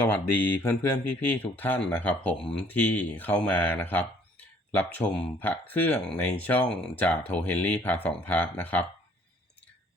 สวัสดีเพื่อนๆพี่ๆทุกท่านนะครับ ผมที่เข้ามานะครับ รับชมพระเครื่องในช่องจากโทเฮนรี่พาสองพระนะครับ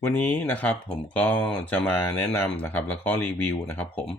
วันนี้นะครับผมก็จะมาแนะนำนะครับ แล้วก็รีวิวนะครับ ผม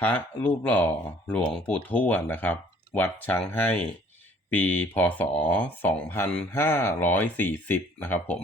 พระรูปหล่อหลวงปู่ทวดนะครับ วัดช้างให้ปีพศ 2540 นะครับ ผม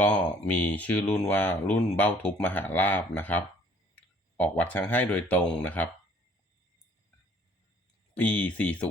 ก็มีชื่อรุ่นว่ารุ่นเบ้าทุบมหาลาบนะครับ ออกวัดช้างให้โดยตรงนะครับ ปี 40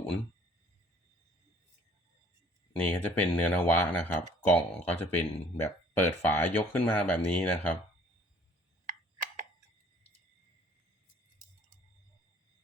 นี่ก็จะเป็นเนื้อนวะนะครับ กล่องก็จะเป็นแบบเปิดฝายกขึ้นมาแบบนี้นะครับ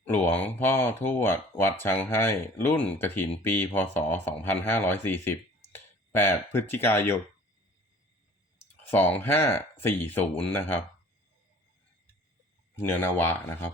หลวงพ่อทวดวัดช้างให้ รุ่นกระถินปี พศ 2540 8 พฤศจิกายน2540 นะครับ เนื้อนาวะนะครับ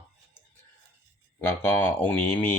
แล้วก็องค์นี้มี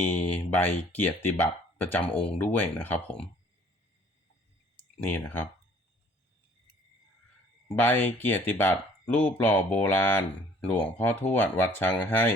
ใบเกียรติบัตรประจำองค์ด้วยนะครับผม นี่นะครับ ใบเกียรติบัตรรูปหล่อโบราณ หลวงพ่อทวดวัดชังให้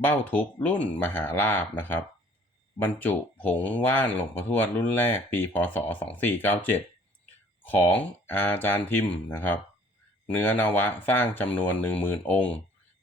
เบ้าทุบรุ่นมหาลาบนะครับ บรรจุผงว่านหลวงพ่อทวดรุ่นแรกปีพศ 2497 ของอาจารย์ทิมนะครับ เนื้อนวะสร้างจำนวน 10,000 องค์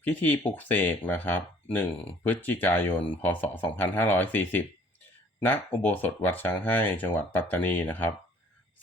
พิธีปลุกเสกนะครับ 1 พฤศจิกายน พศ 2540 ณ อุโบสถวัดช้างให้ จังหวัดปัตตานีนะครับ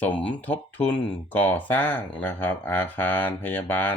สมทบทุนก่อสร้างนะครับ อาคารพยาบาล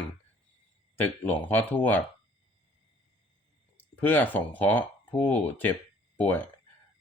ตึกหลวงพ่อทวด เพื่อสงเคราะห์ผู้เจ็บป่วย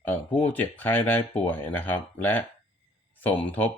เอ่อผู้เจ็บไข้ได้ป่วยนะครับ และสมทบ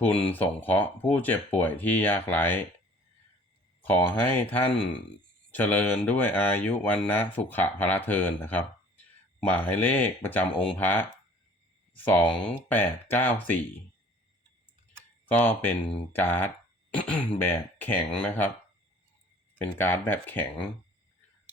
ทุนสงเคราะห์ผู้เจ็บป่วยที่ยากไร้ ขอให้ท่านเจริญด้วยอายุวันนะสุขะพระเทินนะครับ หมายเลขประจำองค์พระสองแปดเก้าสี่ก็เป็นการ์ดแบบแข็งนะครับ เป็นการ์ดแบบแข็ง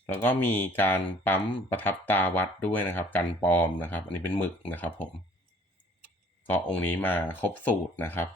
แล้วก็มีการปั๊มประทับตาวัดด้วยนะครับ กันปลอมนะครับ อันนี้เป็นหมึกนะครับผม ก็องค์นี้มาครบสูตรนะครับ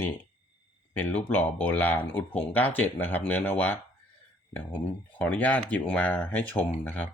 นี่ เป็นรูปหล่อโบราณ อุดผง 97 นะครับ เนื้อนวะ เดี๋ยวผมขออนุญาตหยิบออกมาให้ชมนะครับ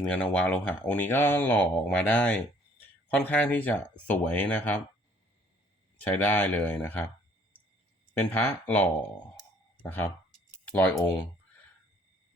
เนื้อนวะโลหะองค์นี้ก็หล่อออกมาได้ ค่อนข้างที่จะสวยนะครับ ใช้ได้เลยนะครับ เป็นพระหล่อนะครับลอยองค์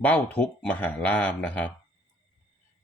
เบ้าทุบมหาลาบนะครับ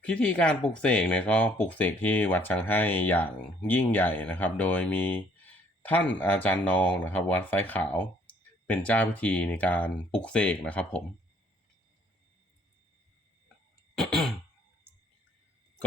พิธีการปลุกเสกเนี่ยก็ปลุกเสกที่วัดชังให้อย่างยิ่งใหญ่นะครับ โดยมี ท่านอาจารย์นองนะครับ วัดไซขาว เป็นเจ้าพิธีในการปลุกเสกนะครับผม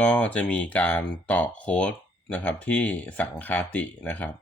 ก็จะมีการต่อโค้ดนะครับที่สังคาตินะครับ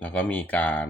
แล้วก็มีการ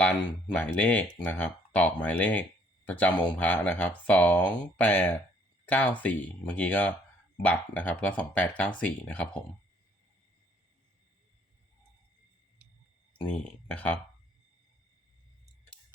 รันหมายเลขนะครับ ตอกหมายเลขประจำองค์พระนะครับสองแปดเก้าสี่เมื่อกี้ก็บัตรนะครับ ก็สองแปดเก้าสี่นะครับผม นี่นะครับ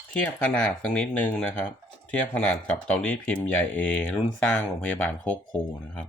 เทียบขนาดสักนิดนึงนะครับ เทียบขนาดกับเตารีดพิมพ์ใหญ่เอรุ่นสร้างโรงพยาบาลโคกโคนะครับ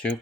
ชึบ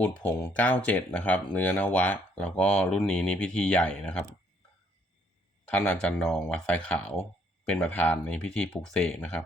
อุดผง 97 นะครับ เนื้อนวะ แล้วก็รุ่นนี้นี่พิธีใหญ่นะครับ ท่านอาจารย์นองวัดไซขาวเป็นประธานในพิธีปลุกเสกนะครับ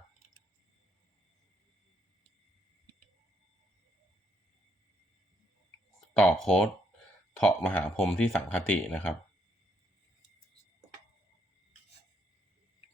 ต่อโค้ดเถาะมหาพรหมที่สังคตินะครับ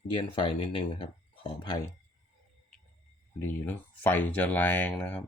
เย็นไฟนิดนึงนะครับ ขออภัย ดีแล้วไฟจะแรงนะครับ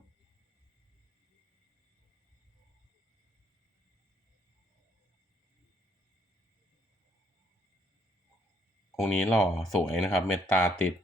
องนี้หล่อสวยนะครับ เมตตาติด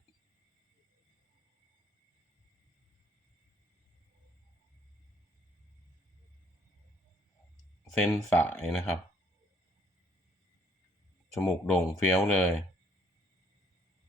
เส้นสายนะครับ จมูกโด่งเฟี้ยวเลย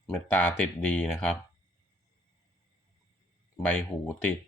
เมตตาติดดีนะครับ ใบหูติด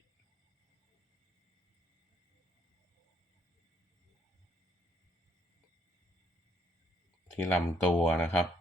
ที่ลำตัวนะครับ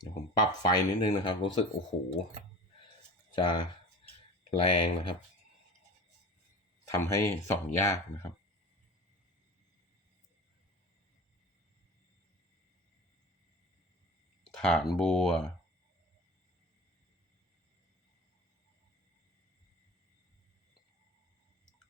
เดี๋ยวผมปรับไฟนิดนึงนะครับ รู้สึกโอ้โหจะแรงนะครับทำให้ส่องยากนะครับ ฐานบัว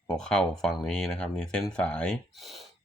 หัวเข่าฝั่งนี้นะครับมีเส้นสาย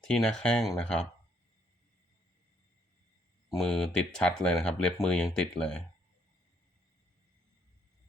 ที่หน้าแข้งนะครับ มือติดชัดเลยนะครับ เล็บมือยังติดเลย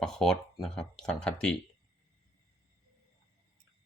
ประคตนะครับ สังคติ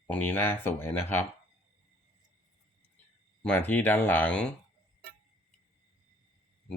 ตรงนี้หน้าสวยนะครับ มาที่ด้านหลัง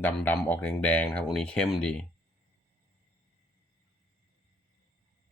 ดำดำออกแดงๆนะครับตรงนี้เข้มดี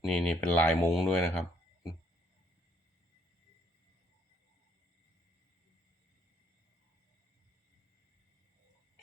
นี่นี่เป็นลายมุ้งด้วยนะครับ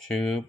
ชืบ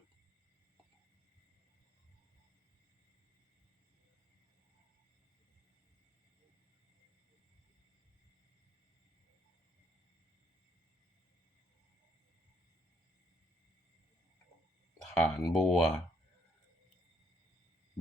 ฐานบัว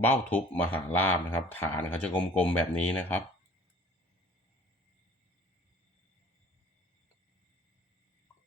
เบ้าทุบมหาลาบนะครับ ฐานเขาจะกลมๆแบบนี้นะครับ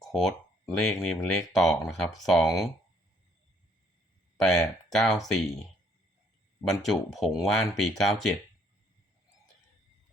โค้ดเลขนี้เป็นเลขตอกนะครับสอง แปดเก้าสี่บรรจุผงว่านปีเก้าเจ็ด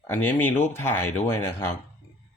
อันนี้มีรูปถ่ายด้วยนะครับ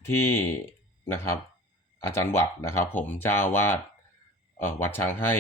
ที่นะครับ อาจารย์วัดนะครับ ผมเจ้าวาดเอ่อวัดช้างให้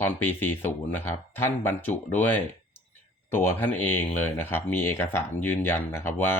ตอนปี 40 นะครับ ท่านบรรจุด้วยตัวท่านเองเลยนะครับ มีเอกสารยืนยันนะครับ ว่า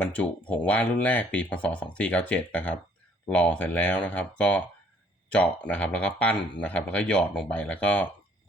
บรรจุผงว่านรุ่นแรกปีพศ 2497 นะครับหล่อเสร็จแล้วนะครับ ก็เจาะนะครับ แล้วก็ปั้นนะครับ แล้วก็หยอดลงไปแล้วก็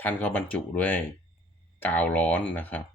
ท่านก็บรรจุด้วยกาวร้อนนะครับ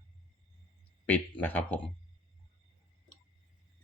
ปิดนะครับผม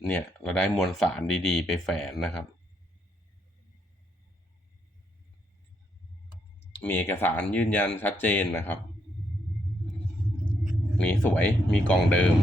เนี่ยเราได้มวลสารดีๆ ไปแฝนนะครับ มีเอกสารยืนยันชัดเจนนะครับ นี่สวยมีกล่องเดิม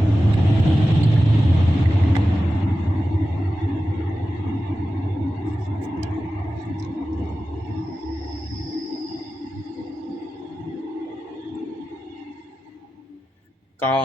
ก็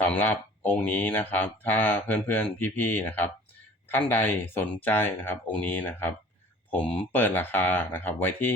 สำหรับองค์นี้นะครับ ถ้าเพื่อนๆพี่ๆนะครับ ท่านใดสนใจนะครับ องค์นี้นะครับ ผมเปิดราคานะครับ ไว้ที่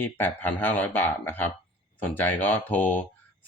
8,500 บาทนะครับ สนใจก็โทร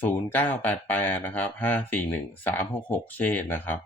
0988นะครับ541 366 เชษนะครับ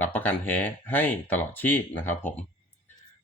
รับประกันแท้ให้ตลอดชีพนะครับผม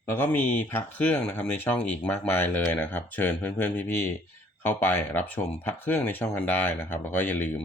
แล้วก็มีพระเครื่องนะครับในช่องอีกมากมายเลยนะครับ เชิญเพื่อนๆพี่ๆเข้าไปรับชมพระเครื่องในช่องกันได้นะครับ แล้วก็อย่าลืม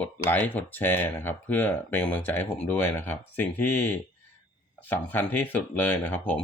กดไลค์กดแชร์นะครับ เพื่อเป็นกำลังใจให้ผมด้วยนะครับ สิ่งที่สำคัญที่สุดเลยนะครับ ผม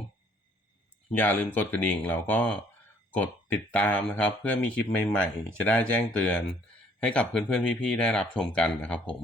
อย่าลืมกดกระดิ่งแล้วก็กดติดตามนะครับ เพื่อมีคลิปใหม่ๆ จะได้แจ้งเตือนให้กับเพื่อนๆพี่ๆได้รับชมกันนะครับ ผม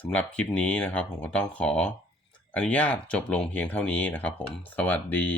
สำหรับคลิปนี้นะครับ ผมก็ต้องขออนุญาตจบลงเพียงเท่านี้นะครับ ผมสวัสดี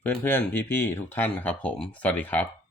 เพื่อนๆพี่ๆทุกท่านนะครับ ผมสวัสดีครับ